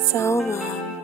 早晚